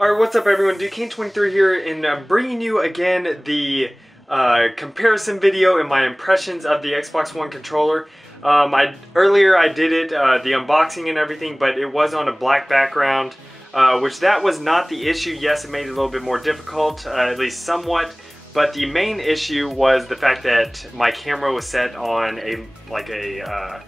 Alright, what's up everyone? Ducain23 here and I'm bringing you again the uh, comparison video and my impressions of the Xbox One controller. Um, I Earlier I did it, uh, the unboxing and everything, but it was on a black background, uh, which that was not the issue. Yes, it made it a little bit more difficult, uh, at least somewhat, but the main issue was the fact that my camera was set on a like a, uh,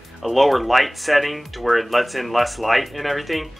a lower light setting to where it lets in less light and everything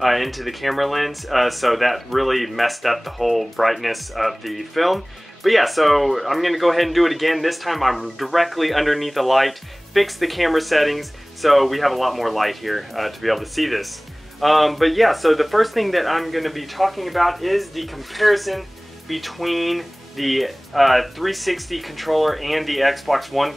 uh, into the camera lens. Uh, so that really messed up the whole brightness of the film. But yeah, so I'm gonna go ahead and do it again. This time I'm directly underneath the light, fix the camera settings, so we have a lot more light here uh, to be able to see this. Um, but yeah, so the first thing that I'm gonna be talking about is the comparison between the uh, 360 controller and the Xbox One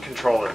controller.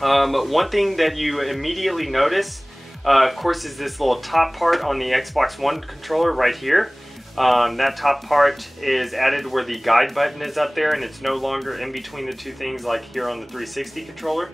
Um, one thing that you immediately notice uh, of course is this little top part on the Xbox One controller right here. Um, that top part is added where the guide button is up there and it's no longer in between the two things like here on the 360 controller.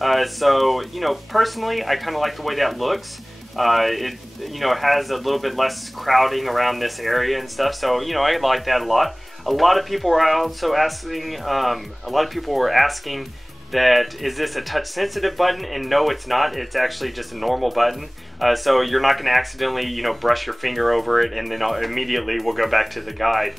Uh, so, you know, personally, I kind of like the way that looks. Uh, it, you know, has a little bit less crowding around this area and stuff. So, you know, I like that a lot. A lot of people were also asking, um, a lot of people were asking that is this a touch sensitive button? And no it's not. It's actually just a normal button. Uh, so you're not going to accidentally you know brush your finger over it and then I'll, immediately we'll go back to the guide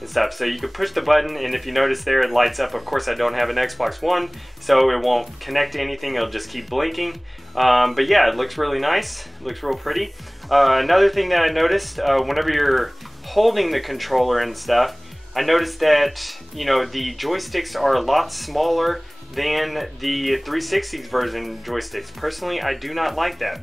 and stuff. So you can push the button and if you notice there it lights up. Of course I don't have an Xbox One so it won't connect to anything. It'll just keep blinking. Um, but yeah it looks really nice. It looks real pretty. Uh, another thing that I noticed uh, whenever you're holding the controller and stuff I noticed that you know the joysticks are a lot smaller than the 360s version joysticks. Personally, I do not like that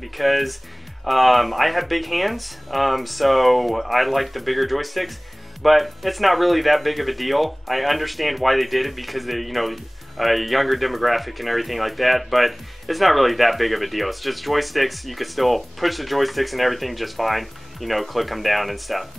because um, I have big hands, um, so I like the bigger joysticks. But it's not really that big of a deal. I understand why they did it because they, you know, a younger demographic and everything like that. But it's not really that big of a deal. It's just joysticks. You could still push the joysticks and everything just fine. You know, click them down and stuff.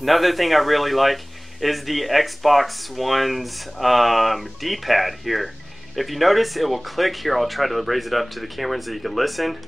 Another thing I really like is the Xbox One's um, D-pad here. If you notice, it will click here. I'll try to raise it up to the camera so you can listen.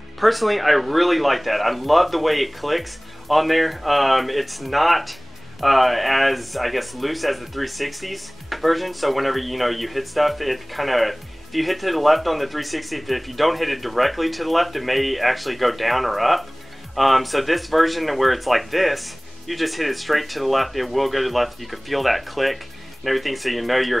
Personally, I really like that. I love the way it clicks on there. Um, it's not uh, as, I guess, loose as the 360s version. So whenever, you know, you hit stuff, it kind of, if you hit to the left on the 360, if you don't hit it directly to the left, it may actually go down or up. Um, so this version where it's like this, you just hit it straight to the left, it will go to the left. You can feel that click and everything so you know you're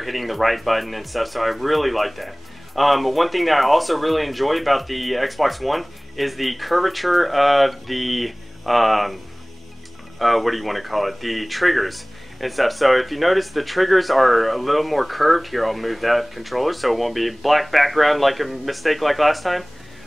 hitting the right button and stuff. So I really like that. Um, but one thing that I also really enjoy about the Xbox One is the curvature of the, um, uh, what do you want to call it, the triggers and stuff. So if you notice the triggers are a little more curved here, I'll move that controller so it won't be black background like a mistake like last time.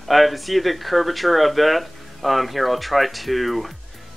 Uh, see the curvature of that? Um, here I'll try to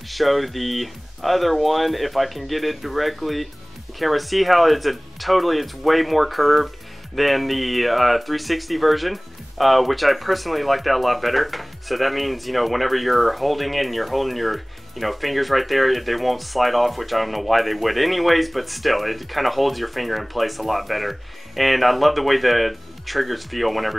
show the other one if I can get it directly camera. See how it's a totally, it's way more curved than the uh, 360 version, uh, which I personally like that a lot better. So that means, you know, whenever you're holding it and you're holding your, you know, fingers right there, they won't slide off, which I don't know why they would anyways, but still, it kind of holds your finger in place a lot better. And I love the way the triggers feel whenever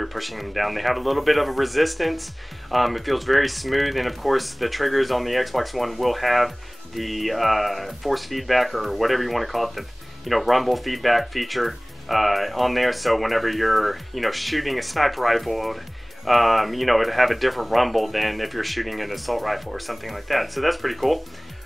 you're pushing them down. They have a little bit of a resistance. Um, it feels very smooth and of course the triggers on the Xbox One will have the uh, force feedback or whatever you want to call it, the you know rumble feedback feature uh, on there. So whenever you're you know shooting a sniper rifle, um, you know it'll have a different rumble than if you're shooting an assault rifle or something like that. So that's pretty cool.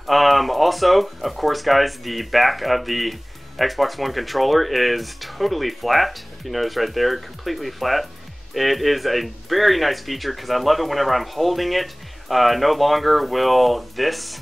Um, also, of course, guys, the back of the Xbox One controller is totally flat. If you notice right there, completely flat. It is a very nice feature because I love it whenever I'm holding it. Uh, no longer will this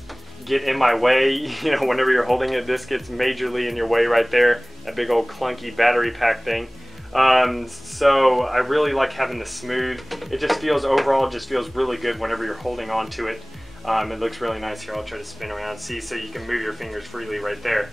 get in my way. You know, whenever you're holding it, this gets majorly in your way right there. That big old clunky battery pack thing. Um, so I really like having the smooth. It just feels overall, just feels really good whenever you're holding on to it. Um, it looks really nice here. I'll try to spin around see so you can move your fingers freely right there.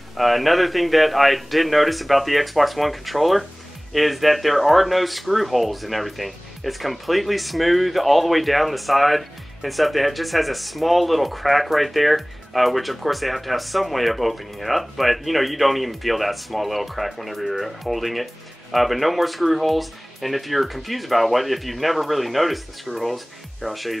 Uh, another thing that I did notice about the Xbox One controller is that there are no screw holes and everything. It's completely smooth all the way down the side and stuff. It just has a small little crack right there, uh, which of course they have to have some way of opening it up, but you know, you don't even feel that small little crack whenever you're holding it. uh, but no more screw holes. And if you're confused about what, if you've never really noticed the screw holes, here I'll show you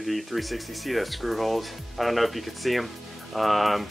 the 360. See those screw holes? I don't know if you could see them. Um,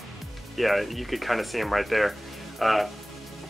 yeah, you could kind of see them right there. Uh,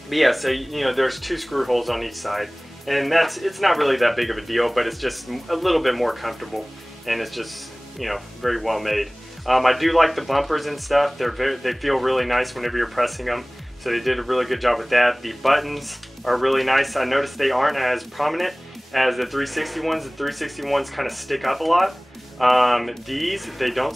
but yeah, so you know, there's two screw holes on each side, and that's it's not really that big of a deal, but it's just a little bit more comfortable, and it's just you know very well made. Um, I do like the bumpers and stuff. They're very, they feel really nice whenever you're pressing them. So they did a really good job with that. The buttons are really nice. I noticed they aren't as prominent as the 360 ones. The 360 ones kind of stick up a lot. Um, these, they don't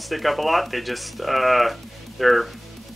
stick up a lot. They just, uh, they're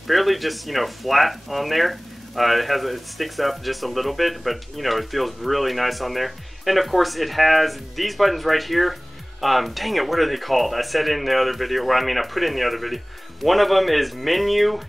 fairly just, you know, flat on there. Uh, it has, it sticks up just a little bit, but you know, it feels really nice on there. And of course it has these buttons right here um, dang it, what are they called? I said in the other video, or I mean I put in the other video. One of them is menu,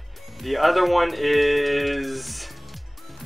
the other one is,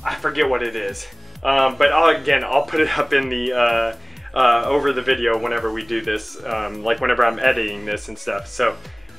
I forget what it is. Um, but I'll, again, I'll put it up in the, uh, uh, over the video whenever we do this, um, like whenever I'm editing this and stuff. So,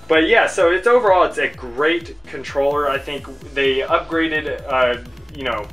but yeah, so it's overall, it's a great controller. I think they upgraded, uh, you know,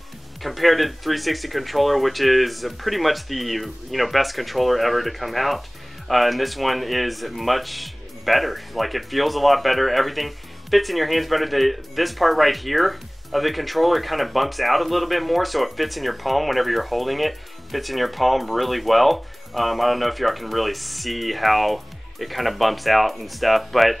compared to 360 controller, which is pretty much the, you know, best controller ever to come out. Uh, and this one is much better. Like it feels a lot better. Everything fits in your hands better. The, this part right here of the controller kind of bumps out a little bit more so it fits in your palm whenever you're holding it. Fits in your palm really well. Um, I don't know if y'all can really see how it kind of bumps out and stuff, but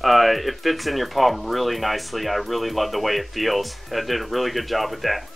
uh, it fits in your palm really nicely. I really love the way it feels. I did a really good job with that.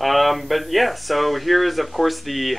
Um, but yeah, so here is of course the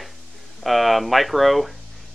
uh, micro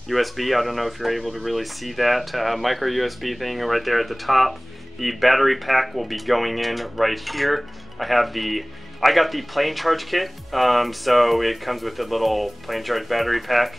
USB. I don't know if you're able to really see that uh, micro USB thing right there at the top. The battery pack will be going in right here. I have the, I got the play and charge kit, um, so it comes with a little play and charge battery pack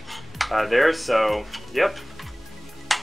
uh, there. So, yep,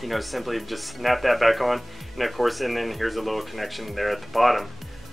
you know, simply just snap that back on. And of course, and then here's a little connection there at the bottom.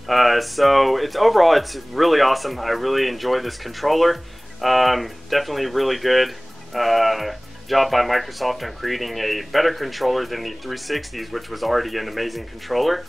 Uh, so it's overall, it's really awesome. I really enjoy this controller. Um, definitely really good. Uh, job by Microsoft on creating a better controller than the 360s, which was already an amazing controller.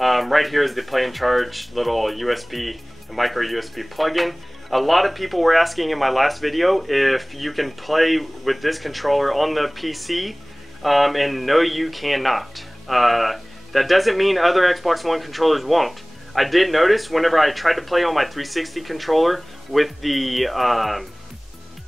Um, right here is the play and charge little USB, micro USB plug-in. A lot of people were asking in my last video if you can play with this controller on the PC, um, and no you cannot. Uh, that doesn't mean other Xbox One controllers won't. I did notice whenever I tried to play on my 360 controller with the um,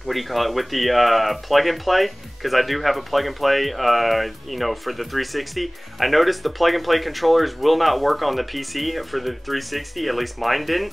what do you call it with the uh, plug and play because I do have a plug and play uh, you know for the 360 I noticed the plug and play controllers will not work on the PC for the 360 at least mine didn't.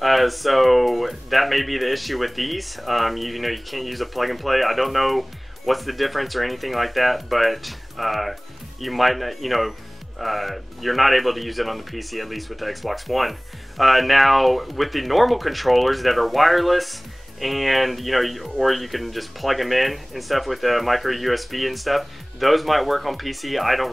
Uh, so that may be the issue with these. Um, you, you, know you can't use a plug and play. I don't know what's the difference or anything like that but uh, you might not you know uh, you're not able to use it on the PC at least with the Xbox One. Uh, now with the normal controllers that are wireless and you know or you can just plug them in and stuff with a micro USB and stuff. Those might work on PC I don't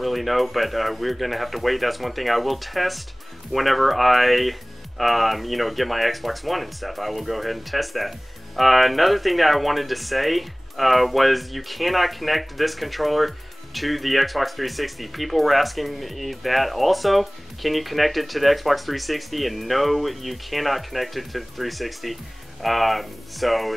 really know but uh, we're gonna have to wait. That's one thing I will test whenever I um, you know get my Xbox One and stuff. I will go ahead and test that. Uh, another thing that I wanted to say uh, was you cannot connect this controller to the Xbox 360 people were asking me that also. Can you connect it to the Xbox 360 and no you cannot connect it to the 360 um, so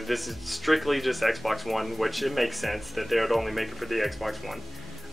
this is strictly just Xbox One, which it makes sense that they would only make it for the Xbox One.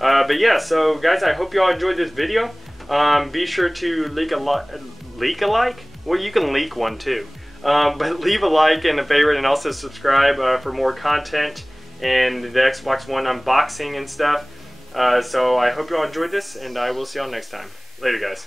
Uh, but yeah, so guys, I hope you all enjoyed this video. Um, be sure to leak a like, leak a like. Well, you can leak one too. Um, but leave a like and a favorite, and also subscribe uh, for more content and the Xbox One unboxing and stuff. Uh, so I hope you all enjoyed this, and I will see y'all next time. Later, guys.